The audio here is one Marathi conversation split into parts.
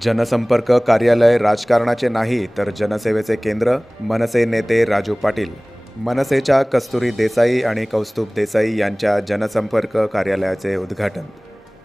जनसंपर्क कार्यालय राजकारणाचे नाही तर जनसेवेचे केंद्र मनसे नेते राजू पाटील. मनसेच्या कस्तुरी देसाई आणि कौस्तुभ देसाई यांच्या जनसंपर्क कार्यालयाचे उद्घाटन.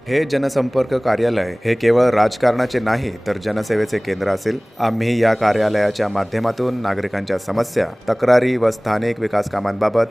हे जनसंपर्क कार्यालय हे केवळ राजकारणाचे नाही तर जनसेवेचे केंद्र असेल. आम्ही या कार्यालयाच्या माध्यमातून नागरिकांच्या समस्या तक्रारी व स्थानिक विकास कामांबाबत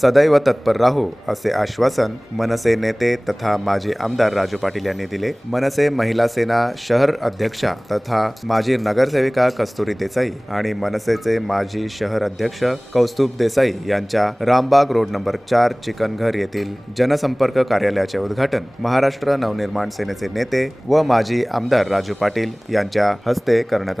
सदैव तत्पर राहू असे आश्वासन मनसे नेते तथा माजी आमदार राजू पाटील यांनी दिले. मनसे महिला सेना शहर अध्यक्षा तथा माजी नगरसेविका कस्तुरी देसाई आणि मनसेचे माजी शहर अध्यक्ष कौस्तुभ देसाई यांच्या रामबाग रोड नंबर चार चिकनघर येथील जनसंपर्क कार्यालयाचे उद्घाटन महाराष्ट्र नवनिर्माण सेनेचे नेते व माजी आमदार राजू पाटील यांच्या हस्ते करण्यात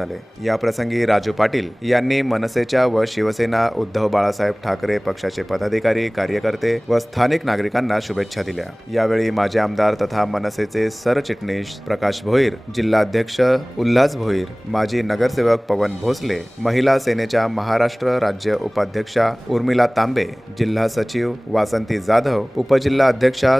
आले. याप्रसंगी राजू पाटील यांनी मनसेच्या व शिवसेना उद्धव बाळासाहेब ठाकरे पक्षाचे पदाधिकारी कार्यकर्ते व स्थानिक नागरिकांना शुभेच्छा दिल्या. यावेळी माजी आमदार तथा मनसेचे सरचिटणीस प्रकाश भोईर जिल्हाध्यक्ष उल्हास भोईर माजी नगरसेवक पवन भोसले महिला सेनेच्या महाराष्ट्र राज्य उपाध्यक्षा उर्मिला तांबे जिल्हा सचिव वासंती जाधव उपजिल्हा अध्यक्षा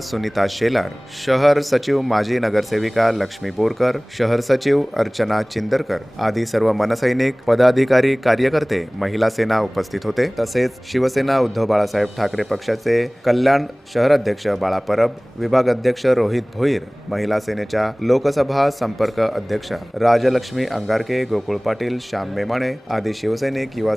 सुनीता शेलार शहर सचिव माजी नगरसेविका लक्ष्मी बोरकर शहर सचिव अर्चना चिंदरकर आदी सर्व मनसैनिक पदाधिकारी कार्यकर्ते महिला सेना उपस्थित होते. तसेच शिवसेना उद्धव बाळासाहेब ठाकरे पक्षाचे कल्याण शहराध्यक्ष बाळा परब विभाग अध्यक्ष रोहित भोईर महिला सेनेच्या लोकसभा संपर्क अध्यक्ष राजलक्ष्मी अंगारके गोकुळ पाटील श्याम मेमाणे आदी शिवसैनिक युवा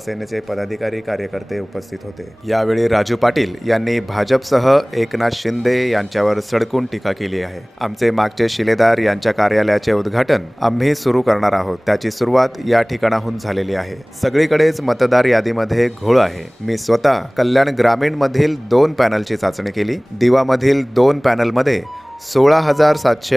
सेनेचे पदाधिकारी कार्यकर्ते उपस्थित होते. यावेळी राजू पाटील यांनी भाजपसह एकनाथ शिंदे यांच्यावर सडकून टीका केली आहे. आमचे मागचे शिलेदार यांच्या कार्यालयाचे उद्घाटन आम्ही सुरू करणार आहोत. त्याची सुरुवात या ठिकाणाहून झालेली आहे. सगळीकडेच मतदार यादीमध्ये घोळ आहे. मी स्वतः कल्याण ग्राम मधील दोन पॅनलची चाचणी केली. दिवामधील दोन पॅनलमध्ये सोळा हजार सातशे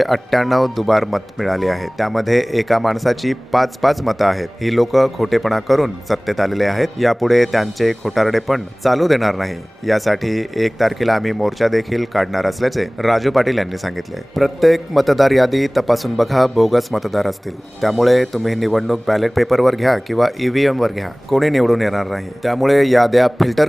अठ्ठ्याण्णव दुबार मत मिळाली आहे. त्यामध्ये एका माणसाची पाच पाच मतं आहेत. ही लोक खोटेपणा करून सत्तेत आलेले आहेत. यापुढे त्यांचे खोटारडेपण चालू देणार नाही. यासाठी एक तारखेला आम्ही मोर्चा देखील काढणार असल्याचे राजू पाटील यांनी सांगितले. प्रत्येक मतदार यादी तपासून बघा बोगस मतदार असतील. त्यामुळे तुम्ही निवडणूक बॅलेट पेपरवर घ्या किंवा ईव्हीएम वर घ्या. कोणी निवडून येणार नाही. त्यामुळे याद्या फिल्टर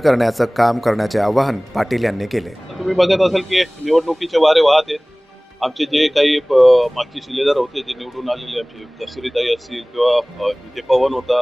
करण्याचं काम करण्याचे आवाहन पाटील यांनी केले. तुम्ही बघत असाल की निवडणुकीचे वारे वाहत आहेत. आमचे जे काही मागचे शिलेदार होते जे निवडून आलेले आमचे कस्तुरीताई असतील किंवा इथे पवन होता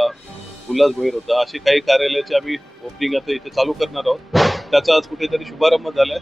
उल्हास भोईर होता असे काही कार्यालयाचे आम्ही ओपनिंग आता इथे चालू करणार आहोत. त्याचा आज कुठेतरी शुभारंभ झालाय.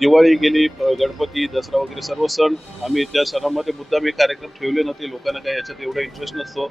दिवाळी गेली गणपती दसरा वगैरे सर्व सण आम्ही त्या सणामध्ये मुद्दाम हे कार्यक्रम ठेवले नव्हते. लोकांना काही याच्यात एवढा इंटरेस्ट नसतो.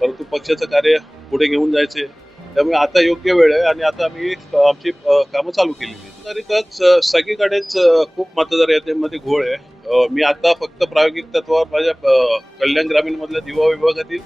परंतु पक्षाचं कार्य पुढे घेऊन जायचे. त्यामुळे आता योग्य वेळ आहे आणि आता आम्ही आमची कामं चालू केलेली आहेत. सगळीकडेच खूप मतदार यादीमध्ये घोळ आहे. मी आता फक्त प्रायोगिक तत्वावर माझ्या कल्याण ग्रामीण मधल्या दिवा विभागातील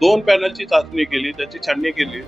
दोन पॅनलची चाचणी केली त्याची छाननी केली.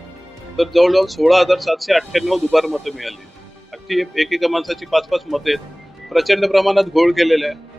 तर जवळजवळ सोळा हजार सातशे अठ्ठ्याण्णव दुबार मतं मिळाली. अगदी एकेका माणसाची पाच पाच मतं आहेत. प्रचंड प्रमाणात घोळ केलेला आहे.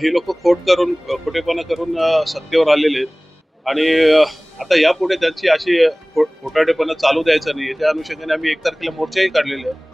ही लोक खोट करून खोटेपणा करून सत्तेवर आलेले आहेत. आणि आता यापुढे त्यांची अशी खो- खोटाडेपणा चालू द्यायचं नाही त्या अनुषंगाने आम्ही एक तारखेला मोर्चाही काढलेले आहे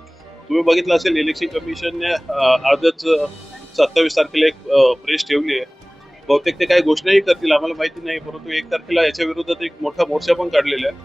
तुम्ही बघितलं असेल इलेक्शन कमिशनने आजच सत्तावीस तारखेला एक प्रेस ठेवली आहे. बहुतेक ते काही घोषणाही करतील आम्हाला माहिती नाही परंतु एक तारखेला याच्या विरोधात एक मोठा मोर्चा पण काढलेला आहे.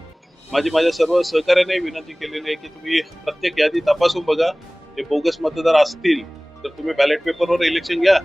माझी माझ्या सर्व सहकार्याने विनंती केलेली आहे की तुम्ही प्रत्येक यादी तपासून बघा. ते बोगस मतदार असतील तर तुम्ही बॅलेट पेपरवर इलेक्शन घ्या.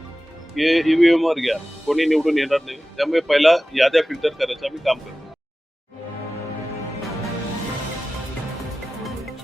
हे ईव्हीएमवर घ्या. कोणी निवडून येणार नाही. त्यामुळे पहिला याद्या फिल्टर करायचं. आम्ही काम करतो.